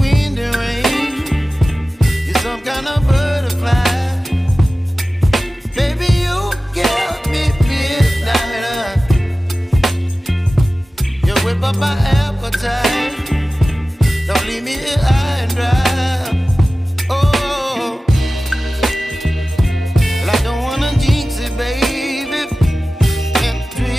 wind and rain. You're some kind of butterfly.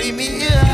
carry me here.